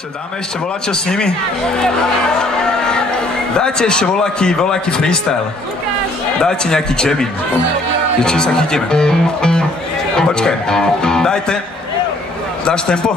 Čo, dáme ešte volačo s nimi? Dajte ešte volaký, volaký freestyle. Dajte nejaký. Že či sa chytíme. Počkaj, dajte. Dáš tempo?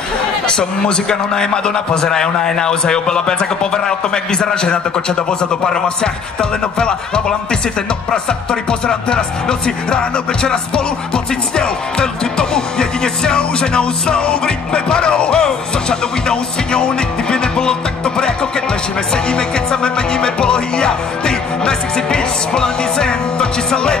Som muzika, no je Madonna, pozerajú na je naozaj oveľa viac ako poverá o tom, jak vyzerá žena do koča do voza do paroma vzťah. Telenovela, a volám ty si ten obraz, ktorý pozerám teraz. Noci, ráno, večera spolu, pocit s celú tú dobu, jedine s ňou, ženou snou, v rytme parou, so šadovinou sviňou, nikdy by nebolo tak dobre, ako keď ležíme, sedíme, keď sa meníme polohy a ty, najsexy bitch, spolaný zem, točí sa len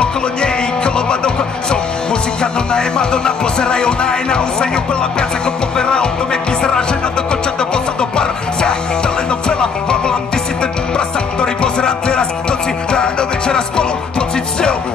okolo nej, kolova dokola, som muzika, no je Madonna, pozerajú na je naozaj oveľa viac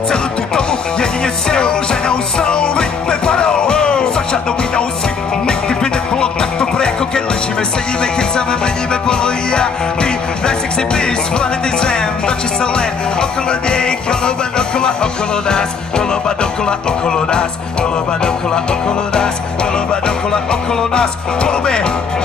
celú tú dobu, jedine s ňou, ženou snou, v rytme parou, so šadovinou si, nikdy by nebolo tak dobre, ako keď ležíme, sedíme, keď sa meníme polohy a ty, najsexy bitch, planety Zem, točí sa len okolo nej, koloba dokola, okolo nás, koloba dokola, okolo nás, koloba dokola, okolo nás, koloba dokola, okolo nás, klube,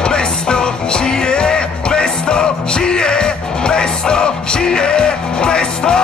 mesto žije, mesto žije, Pesto, Chile, Pesto,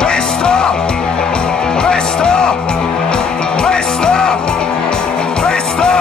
Pesto, Pesto, Pesto, Pesto.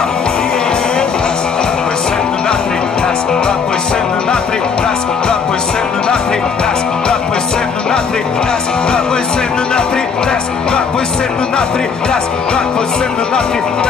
Rapoj sem natri, raz, rapoj sem natri, raz, rapoj sem natri, raz, rapoj sem natri, raz, rapoj sem natri, raz, rapoj sem natri, raz, rapoj sem natri, raz,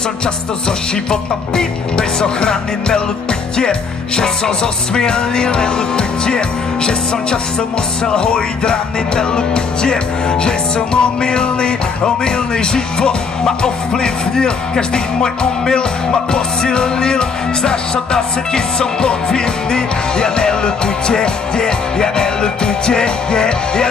som často zo života byt bez ochrany. Neľutujem, že som zosmielný neľutujem, že som často musel hojiť rany neľutujem, že som omylný, omylný život ma ovplyvnil, každý môj omyl ma posilnil, znáš sa na seky som podvinný, ja neľutujem, nie, ja neľutujem, nie, ja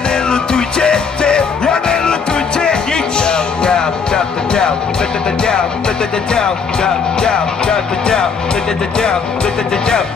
neľutujem, nie, ja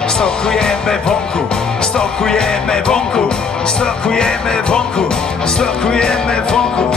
Stokujeme vonku, spakujemy vonku, wąku, vonku, wąku, vonku, wąku, stokujemy wąku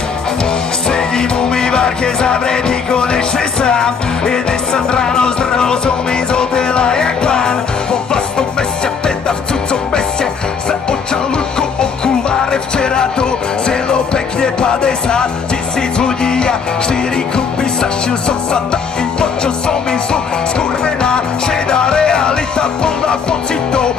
Strzeli umywarkę, zabręty koneczny sam Jedyś sam rano zrozumie co tyle jak pan Po własną mestię, pęta w teda cudzą mestię Za oczalutką okulary wczera tu. Zelo peknie padaj za dziesięć ludzi a 4 kluby zašil som sa takým, počul som mi zvuk. Skurvená, šedá realita plná pocitov,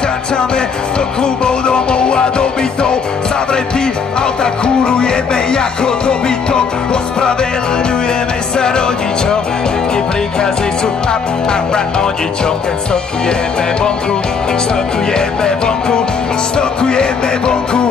kráčame do klubov, domov a do bytov, zavretý auta kúrujeme ako dobytok, ospravedlňujeme sa rodičom, všetky príkazy sú up, up, up, o ničom, keď stokujeme vonku, stokujeme vonku, stokujeme vonku,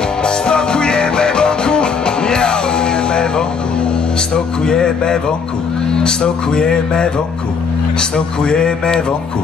stokujeme vonku, stokujeme vonku, stokujeme vonku,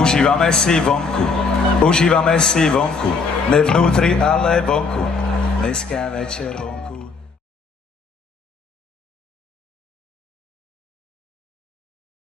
užívame si vonku, užívame si vonku, ne vnútri, ale vonku, dneska večer vonku.